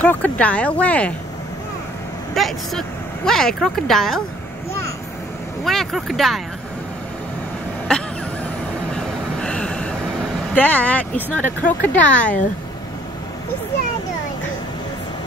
Crocodile? Where? That's a, where? Crocodile? Yes. Where crocodile? that is not a crocodile. This shadow is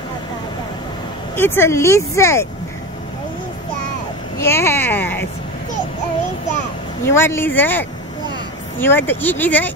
crocodile. It's a lizard. A lizard. Yes. It's a lizard. You want lizard? Yes. You want to eat lizard?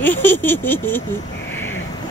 Yes.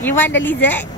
you want the lizard?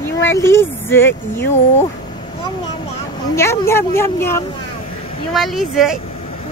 You want lizard? You. Yum yum yum. Yum. You want lizard?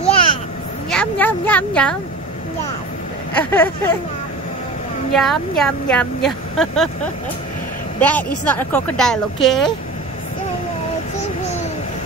Yes. Yum, yum, yum, yum. Yes. Yum yum yum. yum, that is not a crocodile, okay?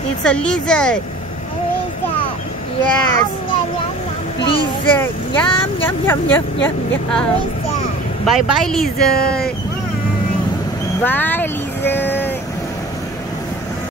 It's a lizard. A lizard. Yes. Yum yum yum yum. Lizard. Yum, yum, yum, yum, yum, yum. Lizard. Bye-bye, lizard. Bye. Bye.